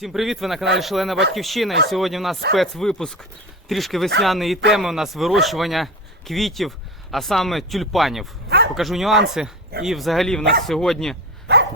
Всім привіт! Ви на каналі Шалена Батьківщина. І сьогодні у нас спецвипуск трішки весняної теми. У нас вирощування квітів, а саме тюльпанів. Покажу нюанси. І взагалі в нас сьогодні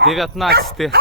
19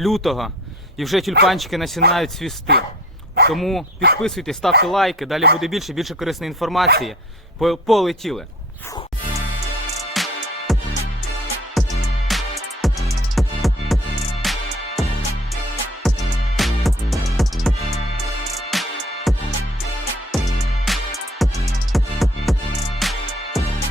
лютого і вже тюльпанчики починають свісти. Тому підписуйтесь, ставте лайки. Далі буде більше, більше корисної інформації. Полетіли.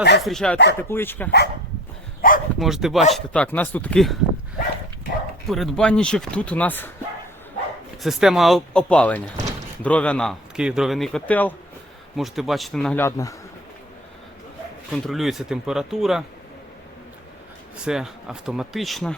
Нас зустрічає така тепличка. Можете бачити, так, у нас тут такий передбанничок, тут у нас система опалення. Дров'яна. Такий дров'яний котел. Можете бачити наглядно. Контролюється температура. Все автоматично.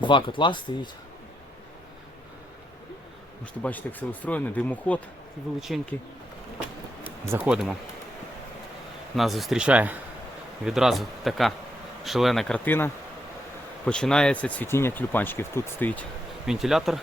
Два котла стоїть. Можете бачити, як все устроєно, димоход величенький. Заходимо. Нас зустрічає відразу така шалена картина. Починається цвітіння тюльпанчиків. Тут стоїть вентилятор,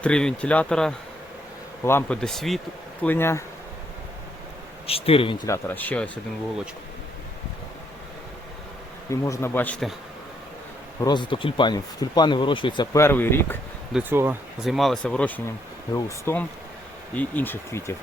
три вентилятора, лампи досвітлення, чотири вентилятора, ще ось один вуголочок. І можна бачити розвиток тюльпанів. Тюльпани вирощуються перший рік. До цього займалися вирощуванням геустом і інших квітів.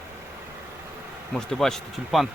Можете бачити, тюльпан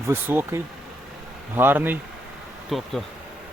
високий, гарний. Тобто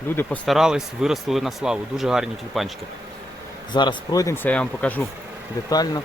люди постарались, виростили на славу. Дуже гарні тюльпанчики. Зараз пройдемося, я вам покажу детально,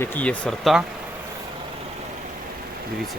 які є сорта. Дивіться.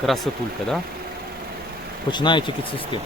Красотулька, да? Починають тільки цвісти.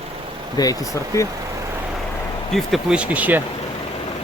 Деякі сорти. Пів теплички ще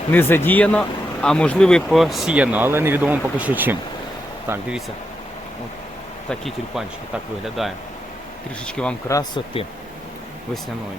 не задіяно, а можливо і посіяно, але невідомо поки що чим. Так, дивіться. Такі тюльпанчики, так виглядає. Трішечки вам красоти весняної.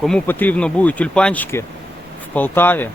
Кому потрібно будуть тюльпанчики в Полтаві,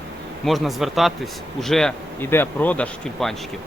можна звертатись, уже йде продаж тюльпанчиків.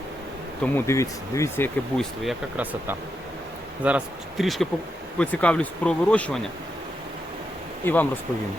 Тому дивіться, дивіться, яке буйство, яка красота. Зараз трішки поцікавлюсь про вирощування і вам розповім.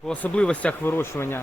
По особливостях вирощування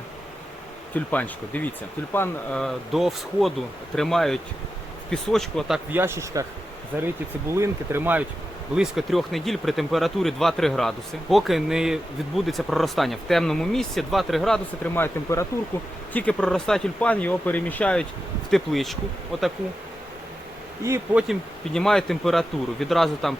тюльпанчику. Дивіться, тюльпан е, до всходу тримають пісочку, отак в ящичках, зариті цибулинки, тримають близько трьох неділь при температурі 2-3 градуси. Поки не відбудеться проростання в темному місці, 2-3 градуси тримають температурку. Тільки проростає тюльпан, його переміщають в тепличку, отаку. І потім піднімають температуру. Відразу там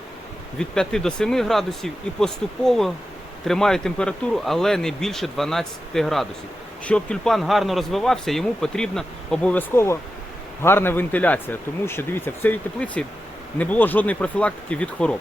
від 5 до 7 градусів і поступово тримають температуру, але не більше 12 градусів. Щоб тюльпан гарно розвивався, йому потрібна обов'язково гарна вентиляція. Тому що дивіться, в цій теплиці не було жодної профілактики від хвороб.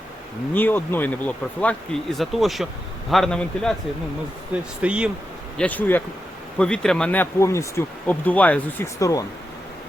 Ні одної не було профілактики, із-за того, що гарна вентиляція, ну ми стоїмо, я чую, як повітря мене повністю обдуває з усіх сторон.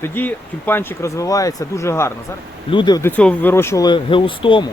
Тоді тюльпанчик розвивається дуже гарно. Зараз люди до цього вирощували геустому.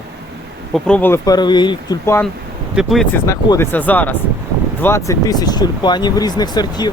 Попробували в перший рік тюльпан. В теплиці знаходиться зараз 20 тисяч тюльпанів різних сортів.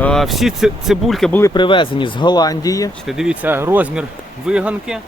Е, Всі ці цибульки були привезені з Голландії. Дивіться, розмір виганки.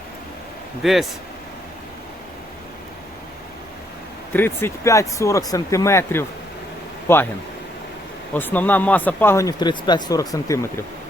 Десь 35-40 см пагін. Основна маса пагонів 35-40 см.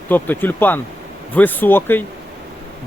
Тобто тюльпан високий,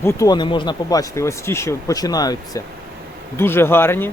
бутони можна побачити, ось ті, що починаються, дуже гарні.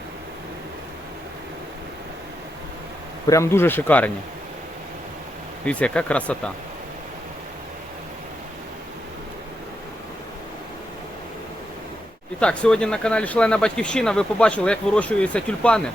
Прям дуже шикарні. Дивіться, яка красота. І так, сьогодні на каналі Шалена Батьківщина ви побачили, як вирощуються тюльпани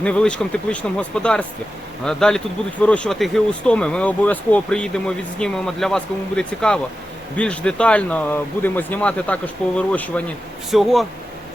в невеличкому тепличному господарстві. Е, Далі тут будуть вирощувати геустоми. Ми обов'язково приїдемо, відзнімемо для вас, кому буде цікаво. Більш детально е, будемо знімати також по вирощуванні всього,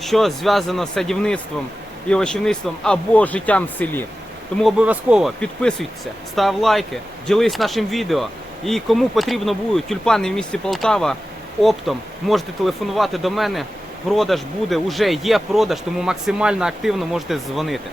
що зв'язано з садівництвом і овочівництвом або життям в селі. Тому обов'язково підписуйтеся, став лайки, ділись нашим відео. І кому потрібно будуть тюльпани в місті Полтава оптом, можете телефонувати до мене. Продаж буде, уже є продаж, тому максимально активно можете дзвонити.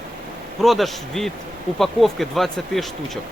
Продаж від упаковки 20 штучок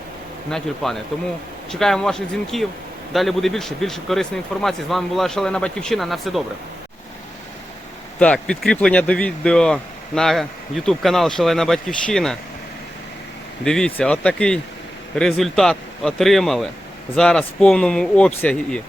на тюльпани. Тому чекаємо ваших дзвінків. Далі буде більше, більше корисної інформації. З вами була Шалена Батьківщина. На все добре. Так, підкріплення до відео на YouTube канал Шалена Батьківщина. Дивіться, от такий результат отримали. Зараз в повному обсязі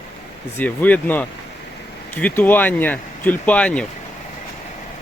видно квітування тюльпанів.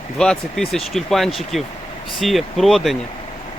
20 тисяч тюльпанчиків всі продані,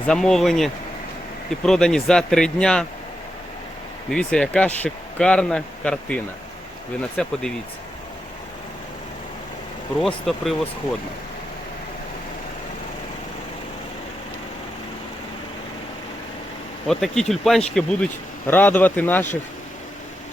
замовлені і продані за три дня. Дивіться, яка шикарна картина. Ви на це подивіться. Просто превосходно. От такі тюльпанчики будуть радувати наших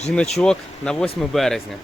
жіночок на 8 березня.